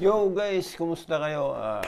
Yo guys, kumusta kayo? Ah,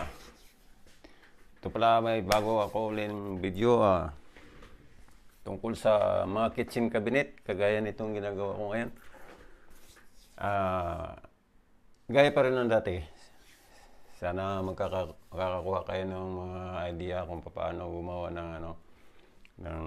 ito pala may bago ako ulit video ah, tungkol sa mga kitchen cabinet kagaya nitong ginagawa ko ngayon. Ah, gaya pa rin ng dati. Sana magkaka- makakakuha kayo ng mga idea kung paano gumawa ng ano ng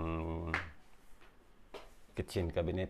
kitchen cabinet.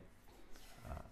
Ah,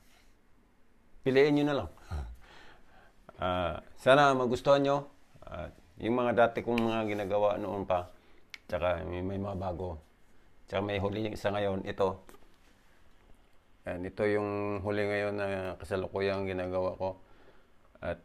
piliin nyo na lang. Ah, sana magustuhan nyo. At yung mga dati kong mga ginagawa noon pa, tsaka may, may mga bago. Tsaka may huli yung isa ngayon, ito. Yan, ito yung huli ngayon na kasalukuyang ginagawa ko. At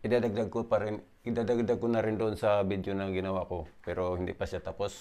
idadagdag ko pa rin, idadagdag ko na rin doon sa video na ginawa ko. Pero hindi pa siya tapos.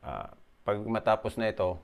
Ah, pag matapos na ito,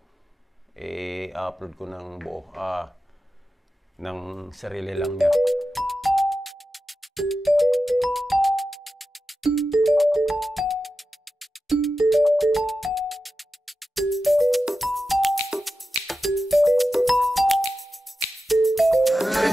i-upload ko ng buo. Ah, ng sarili lang niya.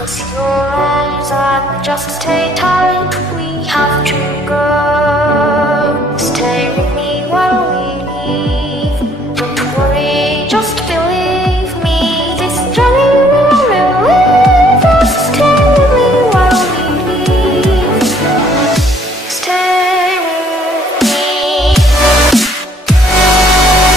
Close your eyes and just stay tight. We have to